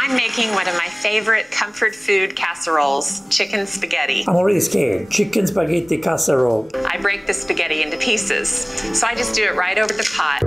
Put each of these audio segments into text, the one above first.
I'm making one of my favorite comfort food casseroles, chicken spaghetti. I'm already scared. Chicken spaghetti casserole. I break the spaghetti into pieces, so I just do it right over the pot.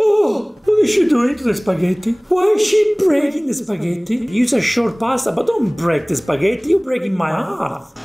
Oh, what is she doing to the spaghetti? Why is she breaking the spaghetti? Use a short pasta, but don't break the spaghetti. You're breaking my heart.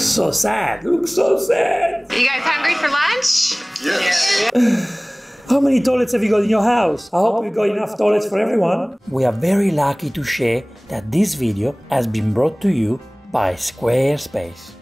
So sad. Look so sad. You guys hungry for lunch? Yes. How many toilets have you got in your house? I hope you got enough toilets for everyone. We are very lucky to share that this video has been brought to you by Squarespace.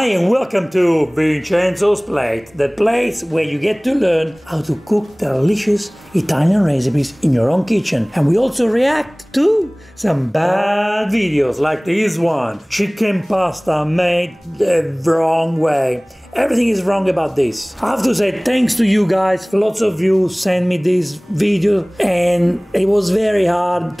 Hi and welcome to Vincenzo's Plate, the place where you get to learn how to cook delicious Italian recipes in your own kitchen. And we also react to some bad videos like this one chicken pasta made the wrong way. Everything is wrong about this. I have to say thanks to you guys. Lots of you sent me this video and it was very hard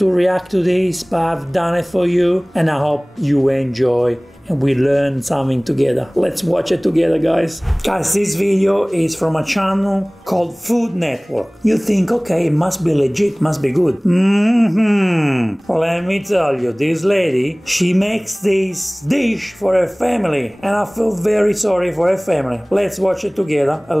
to react to this, but I've done it for you and I hope you enjoy we learn something together. Let's watch it together, guys. Guys, this video is from a channel called Food Network. You think, okay, it must be legit, must be good. Mm-hmm. Let me tell you, this lady, she makes this dish for her family, and I feel very sorry for her family. Let's watch it together and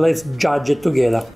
let's judge it together.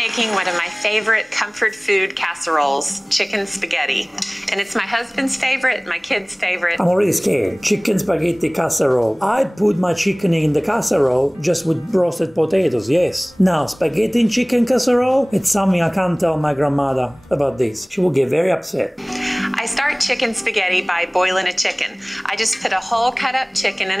I'm making one of my favorite comfort food casseroles, chicken spaghetti. And it's my husband's favorite, my kids' favorite. I'm already scared. Chicken spaghetti casserole. I put my chicken in the casserole just with roasted potatoes, yes. Now, spaghetti and chicken casserole, it's something I can't tell my grandmother about this. She will get very upset. I start chicken spaghetti by boiling a chicken. I just put a whole cut up chicken in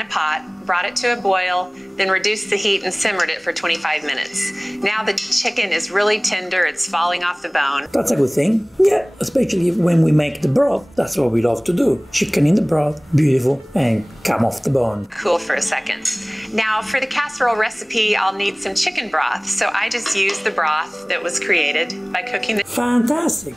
a pot, brought it to a boil, then reduced the heat and simmered it for 25 minutes. Now the chicken is really tender, it's falling off the bone. That's a good thing. Yeah, especially when we make the broth. That's what we love to do. Chicken in the broth, beautiful, and come off the bone. Cool for a second. Now for the casserole recipe, I'll need some chicken broth. So I just used the broth that was created by cooking the Fantastic,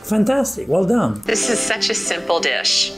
fantastic. Well done. This is such a simple dish.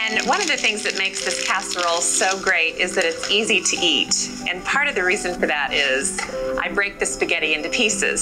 And one of the things that makes this casserole so great is that it's easy to eat. And part of the reason for that is I break the spaghetti into pieces.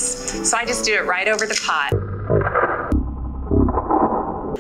So I just do it right over the pot.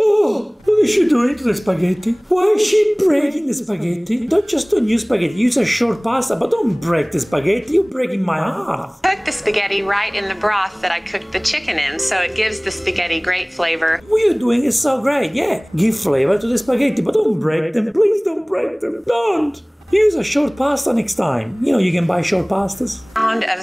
Oh, what is she doing to the spaghetti? Why is she breaking the spaghetti? Don't just don't use spaghetti. Use a short pasta, but don't break the spaghetti. You're breaking my heart. Spaghetti right in the broth that I cooked the chicken in, so it gives the spaghetti great flavor. What you're doing is so great. Yeah, give flavor to the spaghetti, but don't break them. Please don't break them. Don't. Use a short pasta next time. You know, you can buy short pastas. Pound of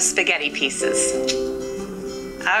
spaghetti pieces.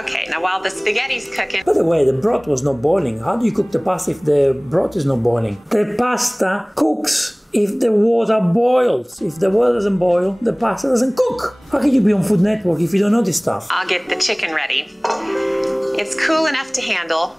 Okay, now while the spaghetti's cooking, By the way, the broth was not boiling. How do you cook the pasta if the broth is not boiling? The pasta cooks if the water boils. If the water doesn't boil, the pasta doesn't cook. How can you be on Food Network if you don't know this stuff? I'll get the chicken ready. It's cool enough to handle,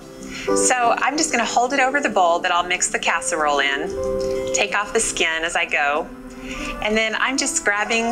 so I'm just gonna hold it over the bowl that I'll mix the casserole in, take off the skin as I go, and then I'm just grabbing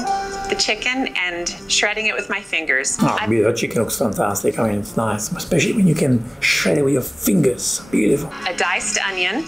the chicken and shredding it with my fingers. Oh, I- beautiful. Chicken looks fantastic. I mean, it's nice, especially when you can shred it with your fingers. Beautiful. a diced onion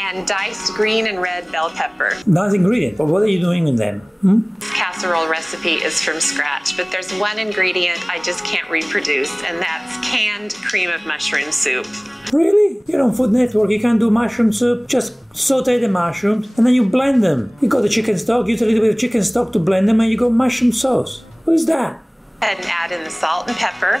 and diced green and red bell pepper. Nice ingredient, but what are you doing with them? Hmm? This casserole recipe is from scratch, but there's one ingredient I just can't reproduce, and that's canned cream of mushroom soup. Really? You're on Food Network, you can't do mushroom soup, just saute the mushrooms and then you blend them. You got the chicken stock, use a little bit of chicken stock to blend them and you got mushroom sauce. What is that? and add in the salt and pepper.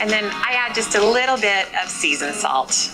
And then I add just a little bit of seasoned salt.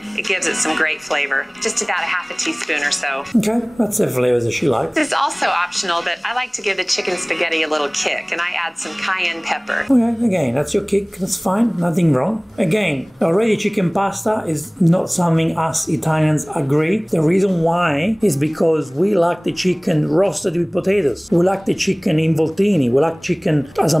It gives it some great flavor, just about a half a teaspoon or so. Okay, that's the flavors that she likes. This is also optional, but I like to give the chicken spaghetti a little kick, and I add some cayenne pepper. Okay, again, that's your kick, that's fine, nothing wrong. Again, already chicken pasta is not something us Italians agree. The reason why is because we like the chicken roasted with potatoes. We like the chicken involtini, we like chicken as a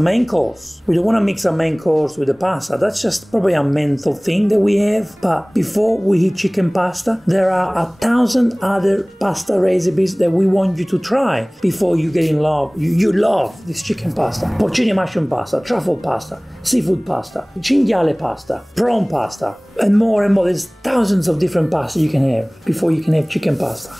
main course. We don't want to mix a main course with the pasta. That's just probably a mental thing that we have. But before we eat chicken pasta, there are a thousand other pasta recipes that we want you to try before you get in love. You, you love this chicken pasta. Porcini mushroom pasta, truffle pasta, seafood pasta, cinghiale pasta, prawn pasta, and more and more. There's thousands of different pasta you can have before you can have chicken pasta.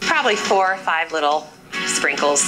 Probably four or five little sprinkles.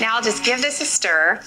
Now I'll just give this a stir.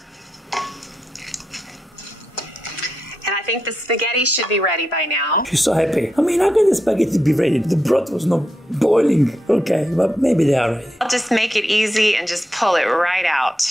And I think the spaghetti should be ready by now. She's so happy. I mean, how can the spaghetti be ready? The broth was not boiling. Okay, but maybe they are ready. I'll just make it easy and just pull it right out.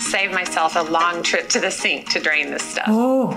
Save myself a long trip to the sink to drain this stuff. Oh,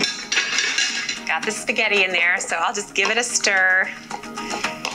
Got the spaghetti in there, so I'll just give it a stir.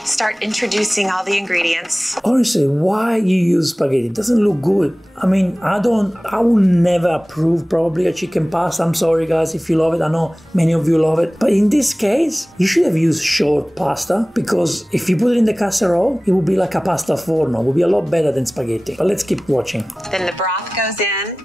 Start introducing all the ingredients. honestly, why you use spaghetti? It doesn't look good. I mean, I don't, I will never approve probably a chicken pasta. I'm sorry, guys, if you love it. I know many of you love it. But in this case, you should have used short pasta because if you put it in the casserole, it will be like a pasta forno. It will be a lot better than spaghetti. But let's keep watching. Then the broth goes in.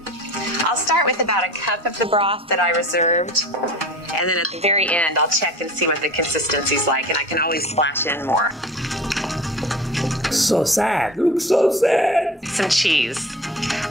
I'll start with about a cup of the broth that I reserved. And then at the very end, I'll check and see what the consistency's like, and I can always splash in more. So sad. Looks so sad. Some cheese.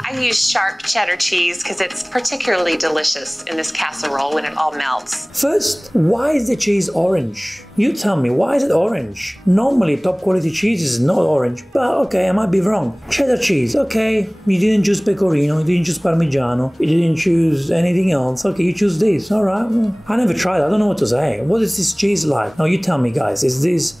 I use sharp cheddar cheese because it's particularly delicious in this casserole when it all melts. First, why is the cheese orange? You tell me, why is it orange? Normally, top quality cheese is not orange, but okay, I might be wrong. Cheddar cheese, okay, you didn't choose pecorino, you didn't choose parmigiano, you didn't choose anything else. Okay, you choose this, alright. Mm. I never tried, I don't know what to say. What is this cheese like? Now, you tell me, guys, is this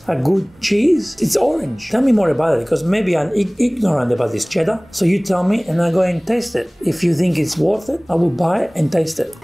a good cheese? It's orange. Tell me more about it because maybe I'm ignorant about this cheddar. So, you tell me and I go and taste it. If you think it's worth it, I will buy it and taste it.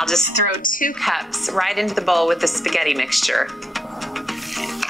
I'll just throw two cups right into the bowl with the spaghetti mixture.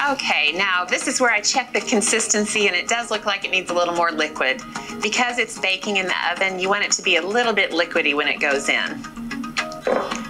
Okay, now this is where I check the consistency and it does look like it needs a little more liquid. Because it's baking in the oven, you want it to be a little bit liquidy when it goes in.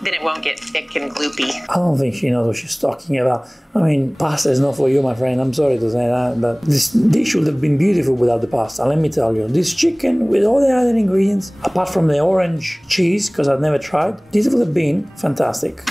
Then it won't get thick and gloopy. I don't think she knows what she's talking about. I mean, pasta is not for you, my friend. I'm sorry to say that, but this dish would have been beautiful without the pasta. Let me tell you, this chicken with all the other ingredients, apart from the orange cheese, because I've never tried, this would have been fantastic.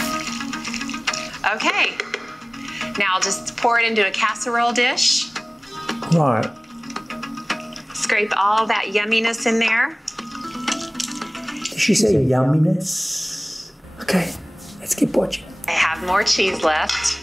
Okay, now I'll just pour it into a casserole dish. Right. Scrape all that yumminess in there. Did she say yumminess? Okay, let's keep watching. I have more cheese left,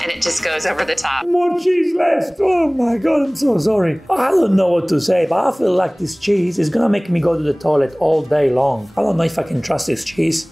and it just goes over the top. More cheese left. Oh my god, I'm so sorry. I don't know what to say, but I feel like this cheese is gonna make me go to the toilet all day long. I don't know if I can trust this cheese.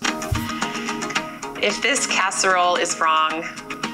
If this casserole is wrong,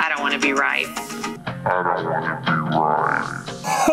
I don't want to be right. I don't wanna be right.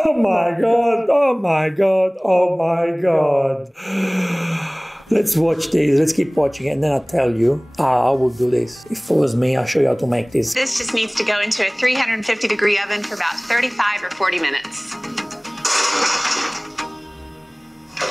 Oh my god, oh my god, oh my god. Let's watch this, let's keep watching it, and then I'll tell you how I will do this. If it was me, I'll show you how to make this. This just needs to go into a 350 degree oven for about 35 or 40 minutes.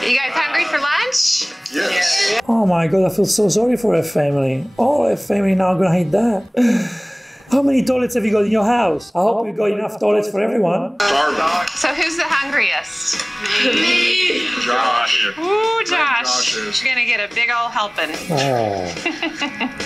You guys hungry for lunch? Yes. Oh my god, I feel so sorry for her family. All her family now gonna hate that. How many toilets have you got in your house? I hope you got enough toilets for everyone. So who's the hungriest? Me. Josh. Ooh, Josh Josh. You're gonna get a big old helping. Oh,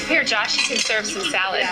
Here, Josh, you can serve some salad.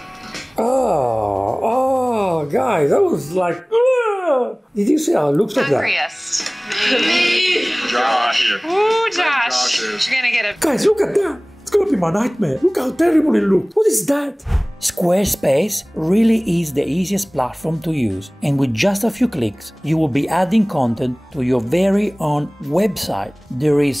Oh, oh guys, that was like. ugh. Did you see how it looks like that? Hungriest. Me. Josh. Ooh, Josh. Josh. You're gonna get a Guys, look at that! It's gonna be my nightmare. Look how terrible it looks. What is that? Squarespace really is the easiest platform to use, and with just a few clicks, you will be adding content to your very own website. There is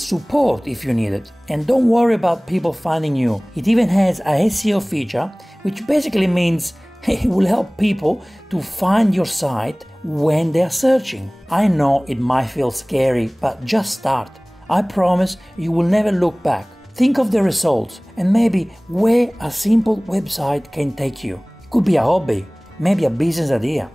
support if you need it, and don't worry about people finding you. It even has a SEO feature, which basically means it will help people to find your site when they're searching. I know it might feel scary, but just start. I promise you will never look back. Think of the results and maybe where a simple website can take you. It could be a hobby, maybe a business idea.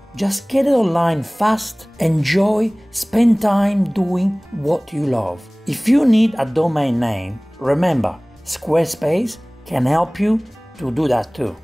Just get it online fast, enjoy, spend time doing what you love. If you need a domain name, remember Squarespace can help you to do that too.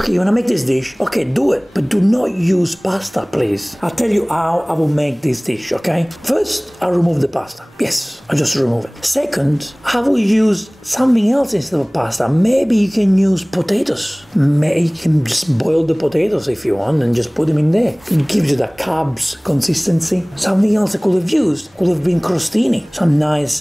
Okay, you wanna make this dish? Okay, do it, but do not use pasta, please. I'll tell you how I will make this dish, okay? First, I'll remove the pasta. Yes, I'll just remove it. Second, I will use something else instead of pasta. Maybe you can use potatoes. Maybe you can just boil the potatoes if you want and just put them in there. It gives you the carbs consistency. Something else I could have used could have been crostini. Some nice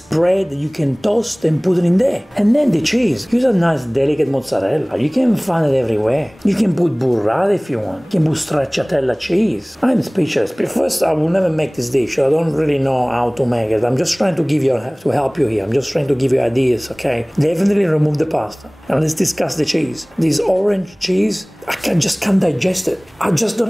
bread that you can toast and put it in there. And then the cheese. Use a nice delicate mozzarella. You can find it everywhere. You can put burrata if you want. You can put stracciatella cheese. I'm speechless. But first, I will never make this dish. I don't really know how to make it. I'm just trying to give you to help you here. I'm just trying to give you ideas. Okay, definitely remove the pasta and let's discuss the cheese. This orange cheese, I can, just can't digest it. I just don't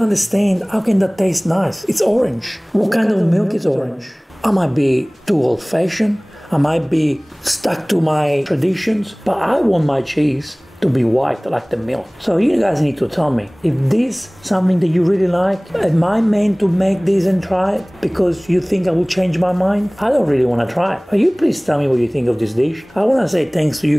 understand how can that taste nice. It's orange. What, what kind, kind, of, milk, milk is orange? I might be too old-fashioned. I might be stuck to my traditions, but I want my cheese to be white like the milk. So you guys need to tell me if this something that you really like. Am I meant to make this and try it because you think I will change my mind? I don't really want to try it. You please tell me what you think of this dish. I want to say thanks to you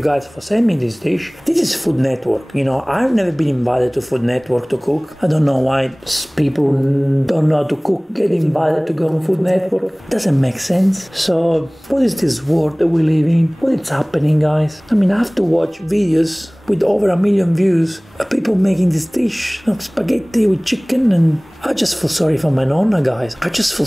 guys for sending me this dish. This is Food Network. You know, I've never been invited to Food Network to cook. I don't know why people don't know how to cook get invited to go on Food Network. It doesn't make sense. So what is this world that we live in? What is happening, guys? I mean, I have to watch videos with over a million views of people making this dish of spaghetti with chicken and I just feel sorry for my nonna guys. I just feel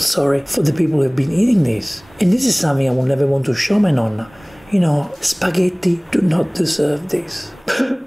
sorry for the people who have been eating this. And this is something I will never want to show my nonna. You know, spaghetti do not deserve this.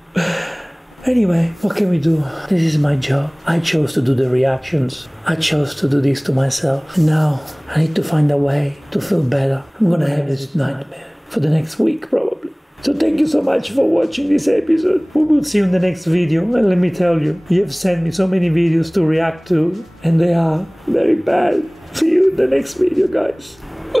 Anyway, what can we do? This is my job. I chose to do the reactions. I chose to do this to myself. Now I need to find a way to feel better. I'm gonna have this nightmare for the next week, probably. So thank you so much for watching this episode. We will see you in the next video. And let me tell you, you have sent me so many videos to react to, and they are very bad. See you in the next video, guys.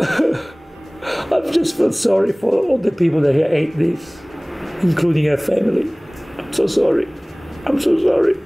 I've just felt sorry for all the people that ate this, including her family. I'm so sorry. I'm so sorry.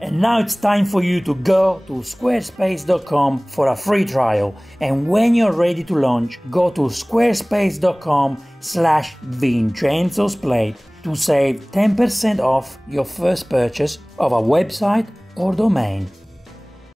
And now it's time for you to go to squarespace.com for a free trial. And when you're ready to launch, go to squarespace.com slash Vincenzo's Plate to save 10% off your first purchase of a website or domain.